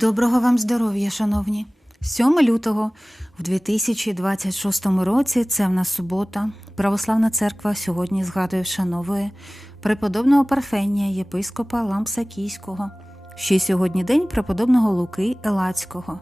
Доброго вам здоров'я, шановні! 7 лютого в 2026 році це в нас субота. Православна церква сьогодні згадує вшановує преподобного Парфенія, єпископа Лампсакійського. Ще сьогодні день преподобного Луки Елацького.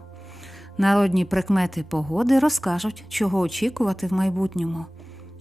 Народні прикмети погоди розкажуть, чого очікувати в майбутньому.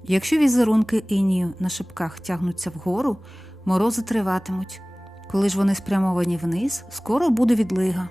Якщо візерунки інію на шипках тягнуться вгору, морози триватимуть. Коли ж вони спрямовані вниз, скоро буде відлига.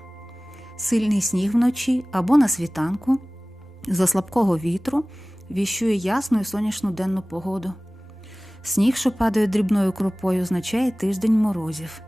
Сильний сніг вночі або на світанку, за слабкого вітру віщує ясну і сонячну денну погоду. Сніг, що падає дрібною крупою, означає тиждень морозів.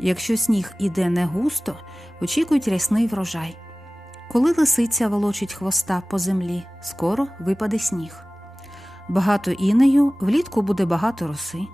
Якщо сніг іде не густо, очікують рясний врожай. Коли лисиця волочить хвоста по землі, скоро випаде сніг. Багато інею, влітку буде багато роси.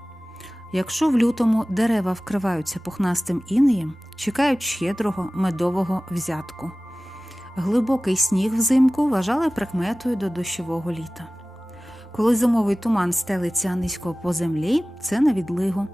Якщо в лютому дерева вкриваються пухнастим інеєм, чекають щедрого медового взятку. Глибокий сніг взимку вважали прикметою до дощового літа. Коли зимовий туман стелиться низько по землі, це на відлигу.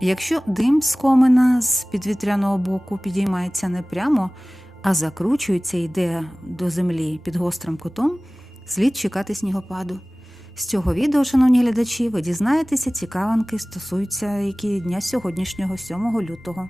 Якщо дим з комина з підвітряного боку підіймається не прямо, а закручується йде до землі під гострим кутом, слід чекати снігопаду. З цього відео, шановні глядачі, ви дізнаєтеся, цікавинки стосуються які дня сьогоднішнього, 7 лютого.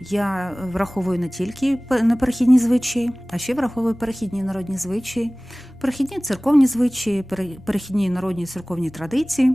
Я враховую не тільки неперехідні звичаї, а ще враховую перехідні народні звичаї, перехідні церковні звичаї, перехідні народні церковні традиції.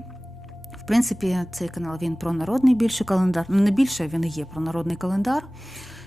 В принципі, цей канал він про народний більше календар. Не більше він є про народний календар.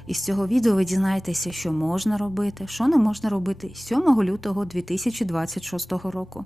І з цього відео ви дізнаєтеся, що можна робити, що не можна робити 7 лютого 2026 року.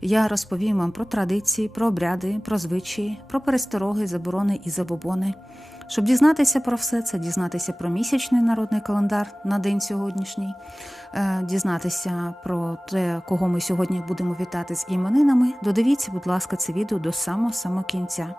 Я розповім вам про традиції, про обряди, про звичаї, про перестороги, заборони і забобони. Щоб дізнатися про все це, дізнатися про місячний народний календар на день сьогоднішній, е, дізнатися про те, кого ми сьогодні будемо вітати з іменинами, додивіться, будь ласка, це відео до самого самого кінця.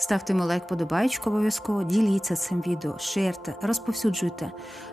Ставте ми лайк, подобаєчку обов'язково, діліться цим відео, шерте, розповсюджуйте,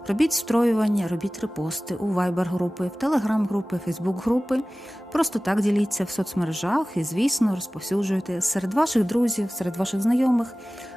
робіть строювання, робіть репости у вайбер-групи, в телеграм-групи, фейсбук-групи. Просто так діліться в соцмережах і, звісно, розповсюджуйте серед ваших друзів, серед ваших знайомих,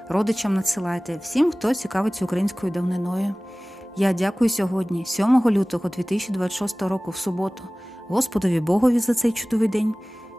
родичам надсилайте, всім, хто цікавиться українською давниною. Я дякую сьогодні, 7 лютого 2026 року, в суботу, Господові Богові за цей чудовий день.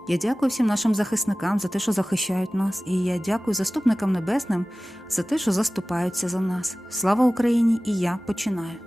Я дякую всім нашим захисникам за те, що захищають нас, і я дякую заступникам небесним за те, що заступаються за нас. Слава Україні! І я починаю.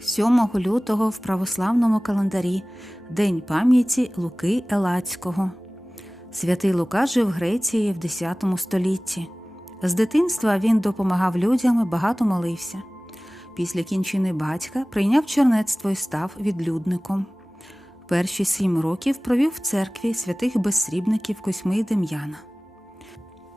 7 лютого в православному календарі День пам'яті Луки Елацького. Святий Лука жив в Греції в X столітті. З дитинства він допомагав людям і багато молився. Після кінчини батька прийняв чернецтво і став відлюдником. Перші сім років провів в церкві святих безсрібників Косьми і Дем'яна.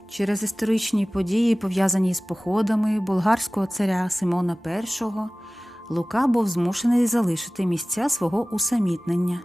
Через історичні події, пов'язані з походами болгарського царя Симона І, Лука був змушений залишити місця свого усамітнення.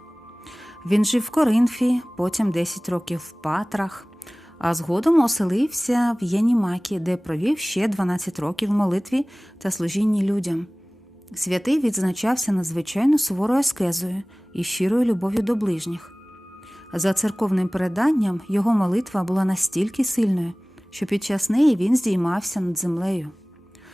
Він жив в Коринфі, потім 10 років в Патрах, а згодом оселився в Єнімакі, де провів ще 12 років в молитві та служінні людям. Святий відзначався надзвичайно суворою аскезою і щирою любов'ю до ближніх. За церковним переданням його молитва була настільки сильною, що під час неї він здіймався над землею.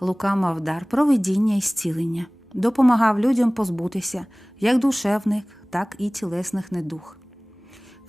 Лука мав дар провидіння і зцілення, допомагав людям позбутися як душевних, так і тілесних недух.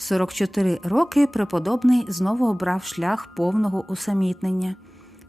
В 44 роки преподобний знову обрав шлях повного усамітнення.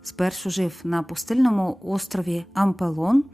Спершу жив на пустельному острові Ампелон,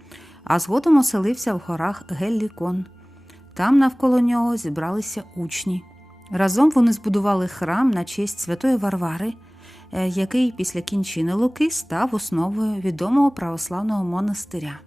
а згодом оселився в горах Геллікон. Там навколо нього зібралися учні. Разом вони збудували храм на честь святої Варвари, е, який після кінчини Луки став основою відомого православного монастиря.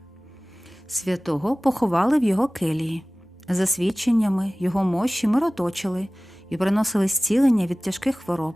Святого поховали в його келії. За свідченнями його мощі мироточили і приносили зцілення від тяжких хвороб,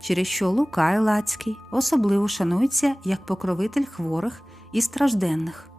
через що Лука Ілацький особливо шанується як покровитель хворих і стражденних.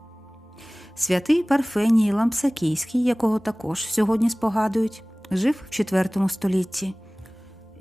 Святий Парфеній Лампсакійський, якого також сьогодні спогадують, жив в IV столітті.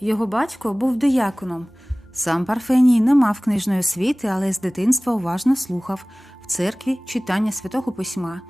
Його батько був дияконом. Сам Парфеній не мав книжної освіти, але з дитинства уважно слухав в церкві читання святого письма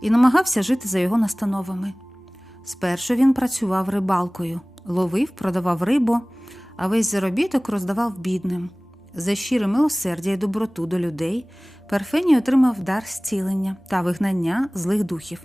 і намагався жити за його настановами. Спершу він працював рибалкою, ловив, продавав рибу, а весь заробіток роздавав бідним. За щире милосердя і доброту до людей Парфеній отримав дар зцілення та вигнання злих духів.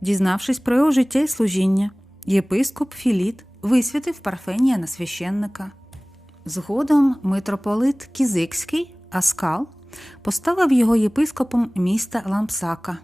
Дізнавшись про його життя і служіння, єпископ Філіт висвятив Парфенія на священника. Згодом митрополит Кізикський Аскал поставив його єпископом міста Лампсака.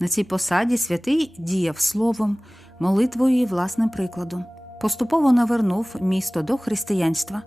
На цій посаді святий діяв словом, молитвою і власним прикладом. Поступово навернув місто до християнства,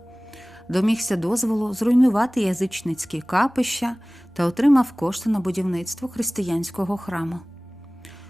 домігся дозволу зруйнувати язичницькі капища та отримав кошти на будівництво християнського храму.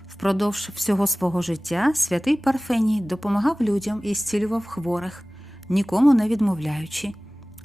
Впродовж всього свого життя святий Парфеній допомагав людям і зцілював хворих, нікому не відмовляючи.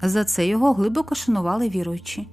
За це його глибоко шанували віруючі.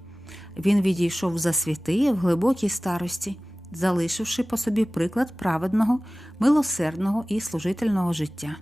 Він відійшов за святи в глибокій старості, залишивши по собі приклад праведного, милосердного і служительного життя.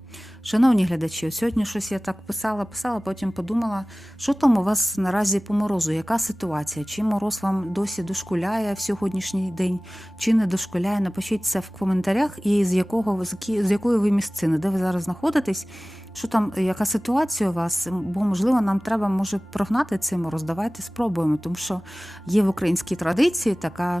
Шановні глядачі, сьогодні щось я так писала, писала, потім подумала, що там у вас наразі по морозу, яка ситуація? Чи мороз вам досі дошкуляє в сьогоднішній день, чи не дошкуляє? Напишіть це в коментарях і з якого з якої ви місцини, де ви зараз знаходитесь, що там, яка ситуація у вас? Бо, можливо, нам треба може прогнати цей мороз. Давайте спробуємо, тому що є в українській традиції така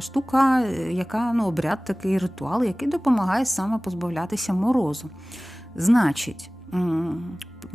штука, яка ну, обряд, такий ритуал, який допомагає саме позбавлятися морозу. Значить,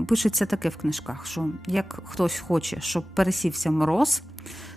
пишеться таке в книжках, що як хтось хоче, щоб пересівся мороз,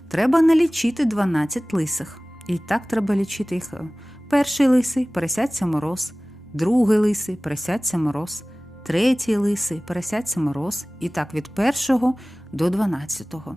треба налічити 12 лисих. І так треба лічити їх. Перший лисий пересядься мороз, другий лисий пересядься мороз, третій лисий пересядься мороз. І так від першого до дванадцятого.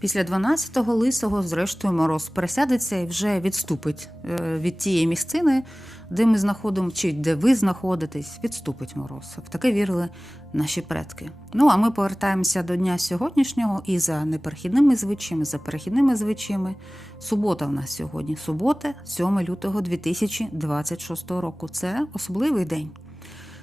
Після 12-го лисого, зрештою, мороз пересядеться і вже відступить е, від тієї місцини, де ми знаходимо, чи де ви знаходитесь, відступить мороз. В таке вірили наші предки. Ну а ми повертаємося до дня сьогоднішнього і за неперехідними звичаями, за перехідними звичаями. Субота в нас сьогодні. Субота, 7 лютого 2026 року. Це особливий день.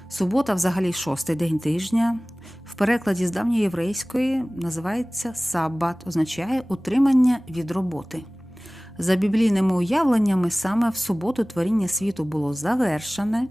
Субота, взагалі, шостий день тижня. В перекладі з давньоєврейської називається Саббат, означає утримання від роботи. За біблійними уявленнями, саме в суботу творіння світу було завершене,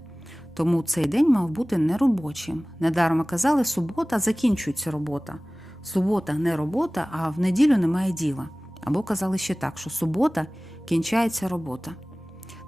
тому цей день мав бути неробочим. Недаром казали, субота закінчується робота. Субота не робота, а в неділю немає діла. Або казали ще так, що субота кінчається робота.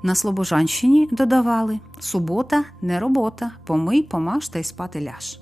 На Слобожанщині додавали субота не робота, помий, помаш та й спати ляж.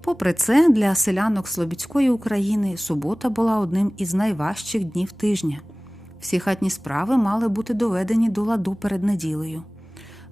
Попри це, для селянок Слобідської України субота була одним із найважчих днів тижня. Всі хатні справи мали бути доведені до ладу перед неділею.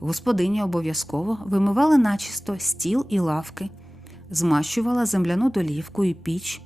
Господиня обов'язково вимивала начисто стіл і лавки, змащувала земляну долівку і піч,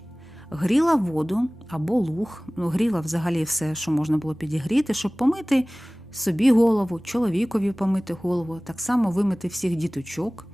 гріла воду або луг, ну, гріла взагалі все, що можна було підігріти, щоб помити собі голову, чоловікові помити голову, так само вимити всіх діточок.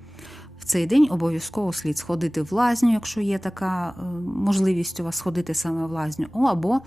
В цей день обов'язково слід сходити в лазню, якщо є така е, можливість у вас сходити саме в лазню, або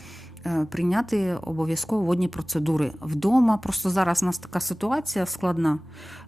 е, прийняти обов'язково водні процедури вдома. Просто зараз у нас така ситуація складна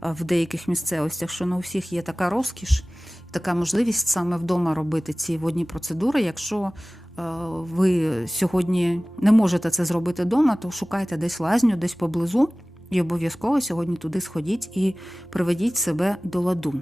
е, в деяких місцевостях, що не у всіх є така розкіш, така можливість саме вдома робити ці водні процедури. Якщо ви сьогодні не можете це зробити вдома, то шукайте десь лазню, десь поблизу, і обов'язково сьогодні туди сходіть і приведіть себе до ладу.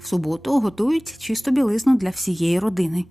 В суботу готують чисту білизну для всієї родини.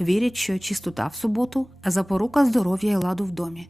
Вірять, що чистота в суботу запорука здоров'я і ладу в домі.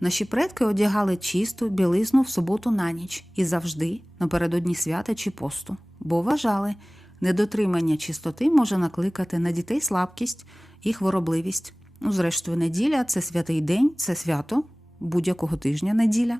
Наші предки одягали чисту білизну в суботу на ніч і завжди напередодні свята чи посту, бо вважали, недотримання чистоти може накликати на дітей слабкість і хворобливість. Ну, зрештою, неділя це святий день, це свято будь-якого тижня неділя.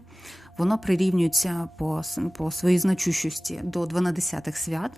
Воно прирівнюється по по своїй значущості до 12-х свят.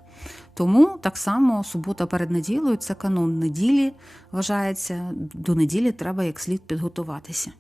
Тому так само субота перед неділею це канун неділі вважається, до неділі треба як слід підготуватися.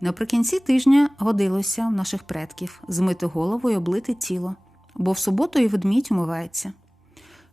Наприкінці тижня годилося в наших предків змити голову і облити тіло, бо в суботу і ведмідь умивається.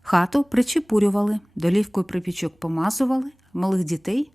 Хату причепурювали, долівкою припічок помазували, малих дітей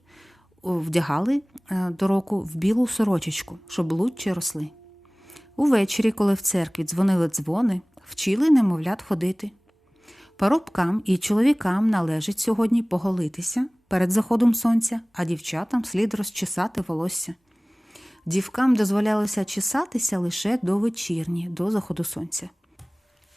вдягали е, до року в білу сорочечку, щоб лучше росли. Увечері, коли в церкві дзвонили дзвони, вчили немовлят ходити. Парубкам і чоловікам належить сьогодні поголитися перед заходом сонця, а дівчатам слід розчесати волосся. Дівкам дозволялося чесатися лише до вечірні, до заходу сонця.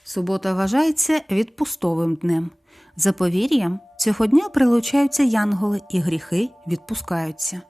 Субота вважається відпустовим днем. За повір'ям, цього дня прилучаються янголи і гріхи відпускаються.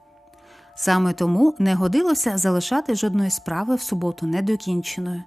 Саме тому не годилося залишати жодної справи в суботу недокінченою.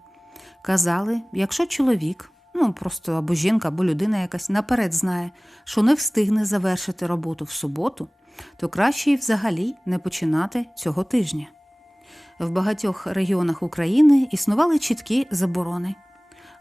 Казали, якщо чоловік, ну просто або жінка, або людина якась наперед знає, що не встигне завершити роботу в суботу, то краще й взагалі не починати цього тижня. В багатьох регіонах України існували чіткі заборони.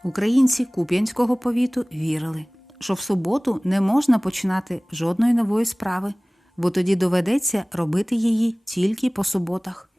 Українці Куп'янського повіту вірили, що в суботу не можна починати жодної нової справи, бо тоді доведеться робити її тільки по суботах.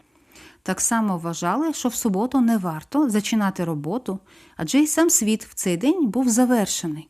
Так само вважали, що в суботу не варто зачинати роботу, адже й сам світ в цей день був завершений.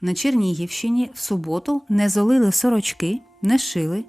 На Чернігівщині в суботу не золили сорочки, не шили,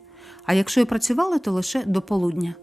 а якщо й працювали, то лише до полудня.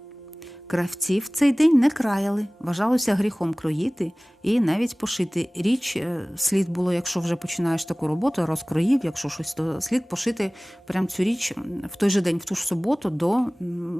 Кравці в цей день не краяли, вважалося гріхом кроїти і навіть пошити річ е, слід було, якщо вже починаєш таку роботу, розкроїв, якщо щось, то слід пошити прям цю річ в той же день, в ту ж суботу, до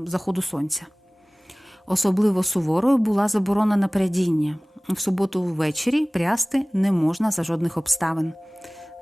заходу сонця. Особливо суворою була заборона на прядіння. В суботу ввечері прясти не можна за жодних обставин.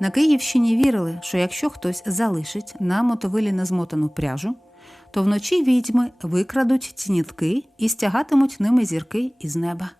На Київщині вірили, що якщо хтось залишить на мотовилі незмотану пряжу, то вночі відьми викрадуть ці нітки і стягатимуть ними зірки із неба.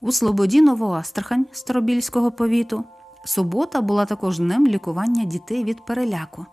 У Слободі Новоастрахань Старобільського повіту субота була також днем лікування дітей від переляку.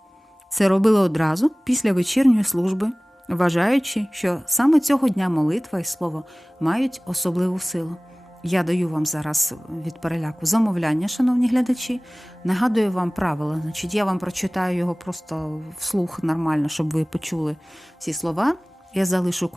Це робили одразу після вечірньої служби, вважаючи, що саме цього дня молитва і слово мають особливу силу. Я даю вам зараз від переляку замовляння, шановні глядачі. Нагадую вам правила. Значить, я вам прочитаю його просто вслух нормально, щоб ви почули ці слова. Я залишу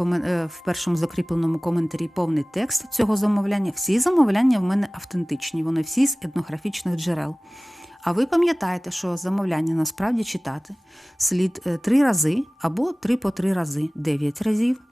в першому закріпленому коментарі повний текст цього замовляння. Всі замовляння в мене автентичні, вони всі з етнографічних джерел. А ви пам'ятаєте, що замовляння насправді читати слід три рази або три по три рази, дев'ять разів.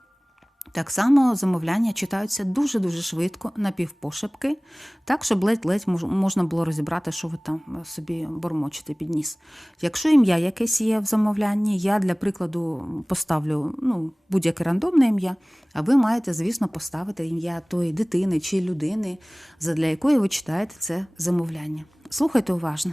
Так само замовляння читаються дуже-дуже швидко, напівпошепки, так, щоб ледь-ледь можна було розібрати, що ви там собі бормочете під ніс. Якщо ім'я якесь є в замовлянні, я для прикладу поставлю ну, будь-яке рандомне ім'я, а ви маєте, звісно, поставити ім'я тої дитини чи людини, задля якої ви читаєте це замовляння. Слухайте уважно.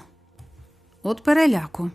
От переляку.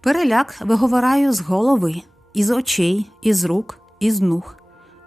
Переляк виговораю з голови, із очей, із рук, із нух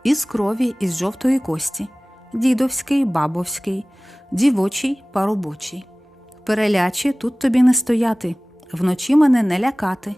із крові із жовтої кості, дідовський, бабовський, дівочий, парубочий. Перелячі тут тобі не стояти, вночі мене не лякати.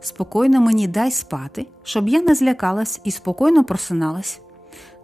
Спокійно мені дай спати, щоб я не злякалась і спокійно просиналась.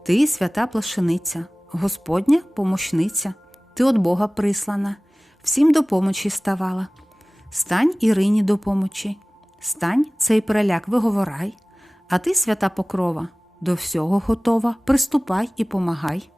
Ти свята плашениця, Господня помощниця, ти от Бога прислана, всім до помочі ставала. Стань Ірині до помочі, стань цей переляк виговорай, а ти, свята покрова, до всього готова, приступай і помагай.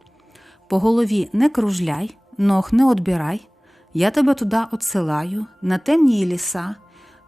По голові не кружляй, ног не одбирай. Я тебе туди отсилаю, на темні ліса,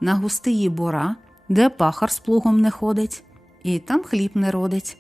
на густиї бора, де пахар з плугом не ходить, і там хліб не родить.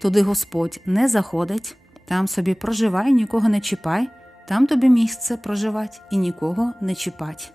Туди Господь не заходить, там собі проживай, нікого не чіпай, там тобі місце проживать і нікого не чіпать.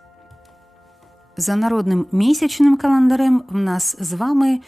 За народним місячним календарем в нас з вами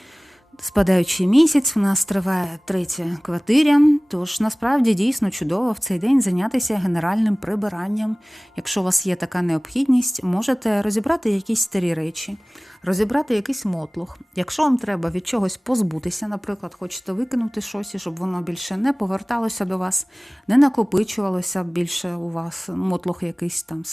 Спадаючий місяць в нас триває третя квартиря, тож насправді дійсно чудово в цей день зайнятися генеральним прибиранням. Якщо у вас є така необхідність, можете розібрати якісь старі речі, розібрати якийсь мотлух. Якщо вам треба від чогось позбутися, наприклад, хочете викинути щось, щоб воно більше не поверталося до вас, не накопичувалося більше у вас мотлух якийсь там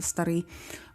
старий.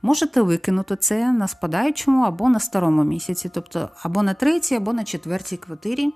Можете викинути це на спадаючому або на старому місяці, тобто або на третій, або на четвертій квартирі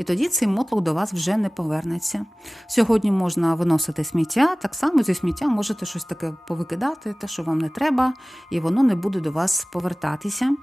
і тоді цей мотлок до вас вже не повернеться. Сьогодні можна виносити сміття, так само зі сміття можете щось таке повикидати, те, що вам не треба, і воно не буде до вас повертатися.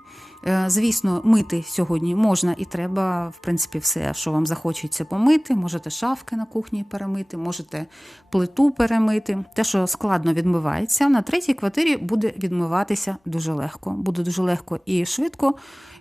Е, звісно, мити сьогодні можна і треба, в принципі, все, що вам захочеться помити. Можете шафки на кухні перемити, можете плиту перемити. Те, що складно відмивається, на третій квартирі буде відмиватися дуже легко. Буде дуже легко і швидко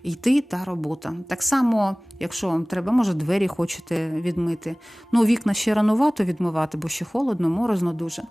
йти та робота. Так само, якщо вам треба, може двері хочете відмити. Ну, вікна ще ранувато відмивати, бо ще холодно, морозно дуже.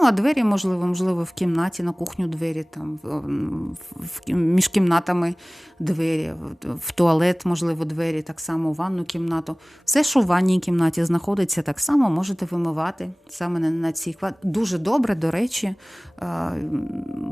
Ну, а двері, можливо, можливо, в кімнаті, на кухню двері, там, в, між кімнатами двері, в, туалет, можливо, двері, так само в ванну кімнату. Все, що в ванній кімнаті знаходиться, так само можете вимивати саме на цій квартирі. Дуже добре, до речі,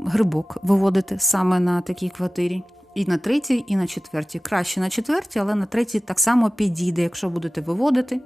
грибок виводити саме на такій квартирі. І на третій, і на четвертій. Краще на четвертій, але на третій так само підійде, якщо будете виводити.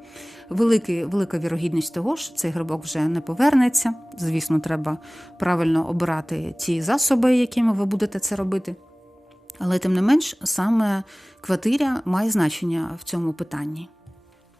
Великий, велика вірогідність того, що цей грибок вже не повернеться. Звісно, треба правильно обирати ті засоби, якими ви будете це робити. Але тим не менш, саме квартира має значення в цьому питанні.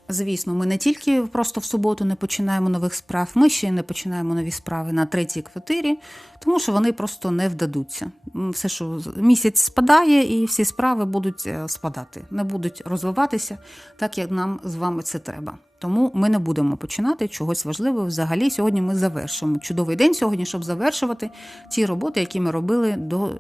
Звісно, ми не тільки просто в суботу не починаємо нових справ, ми ще й не починаємо нові справи на третій квартирі, тому що вони просто не вдадуться. Все, що місяць спадає, і всі справи будуть е, спадати, не будуть розвиватися так, як нам з вами це треба. Тому ми не будемо починати чогось важливого. Взагалі, сьогодні ми завершимо. Чудовий день сьогодні, щоб завершувати ті роботи, які ми робили до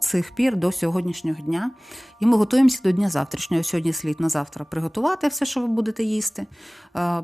цих пір, до сьогоднішнього дня. І ми готуємося до дня завтрашнього. Сьогодні слід на завтра приготувати все, що ви будете їсти,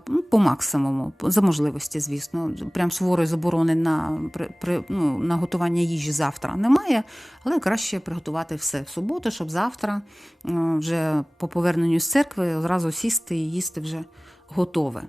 ну, по максимуму, за можливості, звісно. Прям суворої заборони на при, ну, на готування їжі завтра немає, але краще приготувати все в суботу, щоб завтра вже по поверненню з церкви одразу сісти і їсти вже готове.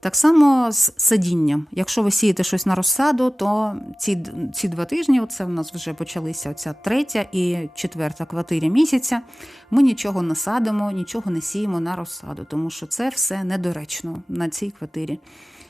Так само з садінням. Якщо ви сієте щось на розсаду, то ці ці два тижні, це в нас вже почалися оця третя і четверта квартира місяця, ми нічого не садимо, нічого не сіємо на розсаду, тому що це все недоречно на цій квартирі.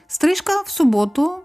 Стрижка в суботу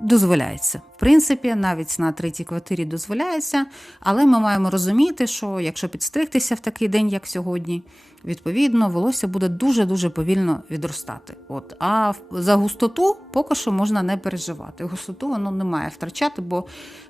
дозволяється. В принципі, навіть на третій квартирі дозволяється, але ми маємо розуміти, що якщо підстригтися в такий день, як сьогодні, відповідно, волосся буде дуже-дуже повільно відростати. От. А за густоту поки що можна не переживати. Густоту воно не має втрачати, бо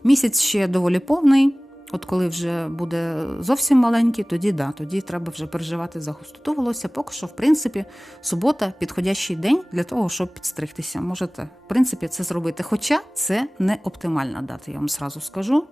місяць ще доволі повний. От коли вже буде зовсім маленький, тоді да, тоді треба вже переживати за густоту волосся. Поки що, в принципі, субота підходящий день для того, щоб підстригтися. Можете, в принципі, це зробити. Хоча це не оптимальна дата, я вам сразу скажу.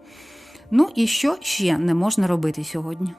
Ну і що ще не можна робити сьогодні?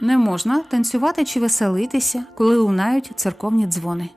Не можна танцювати чи веселитися, коли лунають церковні дзвони.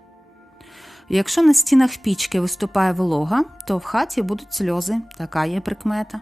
Якщо на стінах пічки виступає волога, то в хаті будуть сльози, така є прикмета.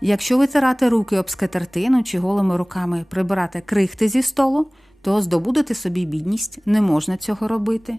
Якщо витирати руки об скатертину чи голими руками прибирати крихти зі столу, то здобудете собі бідність, не можна цього робити.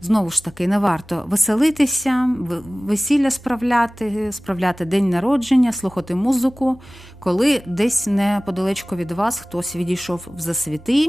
Знову ж таки, не варто веселитися, весілля справляти, справляти день народження, слухати музику, коли десь неподалечко від вас хтось відійшов в засвіти,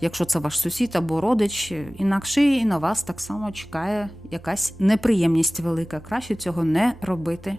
якщо це ваш сусід або родич, інакше і на вас так само чекає якась неприємність велика. Краще цього не робити.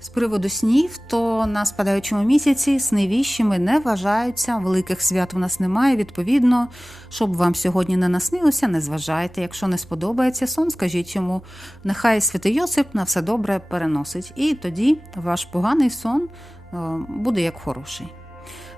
З приводу снів, то на спадаючому місяці сни віщими не вважаються, великих свят у нас немає. Відповідно, щоб вам сьогодні не наснилося, не зважайте. Якщо не сподобається сон, скажіть йому, нехай святий Йосип на все добре переносить. І тоді ваш поганий сон е, буде як хороший.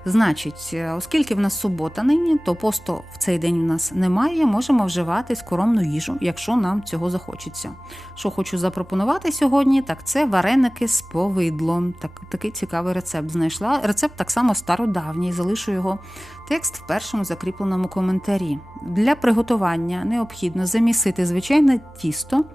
Значить, е, оскільки в нас субота нині, то посту в цей день в нас немає, можемо вживати скоромну їжу, якщо нам цього захочеться. Що хочу запропонувати сьогодні, так це вареники з повидлом. Так, Такий цікавий рецепт знайшла. Рецепт так само стародавній, залишу його текст в першому закріпленому коментарі. Для приготування необхідно замісити звичайне тісто,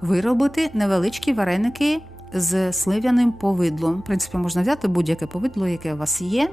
виробити невеличкі вареники з слив'яним повидлом. В принципі, можна взяти будь-яке повидло, яке у вас є.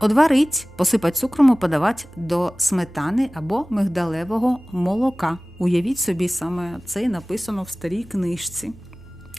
Одварить, посипать цукром і подавати до сметани або мигдалевого молока. Уявіть собі, саме це написано в старій книжці.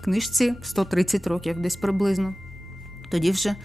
Книжці 130 років, десь приблизно. Тоді вже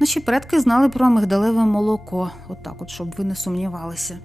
наші предки знали про мигдалеве молоко, отак, от, щоб ви не сумнівалися.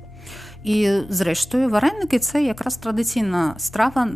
І, зрештою, вареники це якраз традиційна страва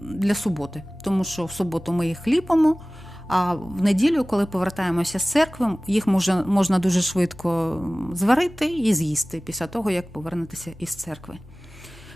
для суботи, тому що в суботу ми їх ліпимо. А в неділю, коли повертаємося з церкви, їх може, можна дуже швидко зварити і з'їсти після того, як повернетеся із церкви.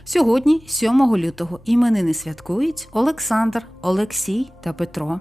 Сьогодні, 7 лютого, іменини святкують Олександр, Олексій та Петро.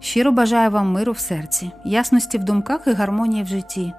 Щиро бажаю вам миру в серці, ясності в думках і гармонії в житті.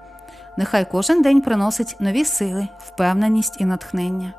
Нехай кожен день приносить нові сили, впевненість і натхнення.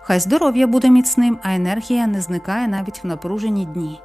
Хай здоров'я буде міцним, а енергія не зникає навіть в напружені дні.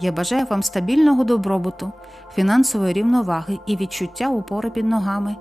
Я бажаю вам стабільного добробуту, фінансової рівноваги і відчуття упори під ногами.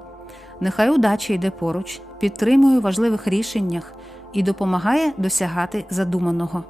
Нехай удача йде поруч, підтримує у важливих рішеннях і допомагає досягати задуманого.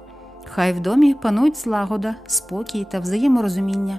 Хай в домі панують злагода, спокій та взаєморозуміння,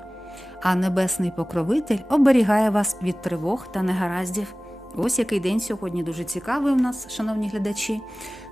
а небесний покровитель оберігає вас від тривог та негараздів. Ось який день сьогодні дуже цікавий у нас, шановні глядачі.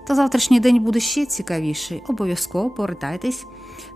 Та завтрашній день буде ще цікавіший. Обов'язково повертайтесь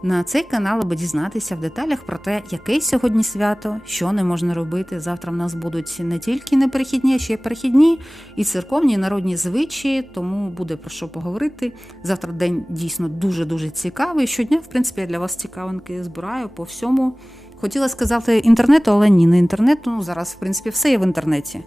на цей канал, аби дізнатися в деталях про те, яке сьогодні свято, що не можна робити. Завтра в нас будуть не тільки неперехідні, а ще й перехідні і церковні, і народні звичаї, тому буде про що поговорити. Завтра день дійсно дуже-дуже цікавий. Щодня, в принципі, я для вас цікавинки збираю по всьому. Хотіла сказати інтернету, але ні, не інтернету. Ну, зараз, в принципі, все є в інтернеті.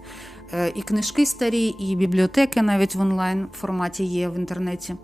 Е, І книжки старі, і бібліотеки навіть в онлайн форматі є в інтернеті.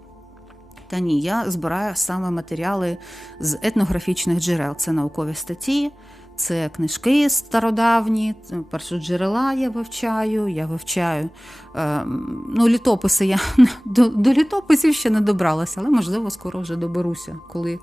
Та ні, я збираю саме матеріали з етнографічних джерел. Це наукові статті, це книжки стародавні, це першоджерела я вивчаю, я вивчаю. Е, ну, літописи я до, до літописів ще не добралася, але можливо скоро вже доберуся, коли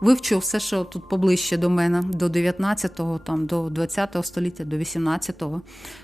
вивчу все, що тут поближче до мене, до 19-го, там, до 20-го століття, до 18-го,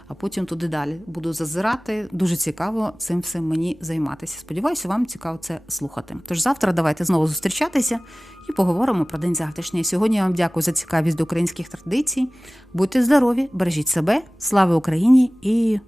а потім туди далі буду зазирати. Дуже цікаво цим всім мені займатися. Сподіваюся, вам цікаво це слухати. Тож завтра давайте знову зустрічатися і поговоримо про день завтрашній. Сьогодні я вам дякую за цікавість до українських традицій. Будьте здорові, бережіть себе, слава Україні і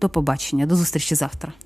до побачення, до зустрічі завтра.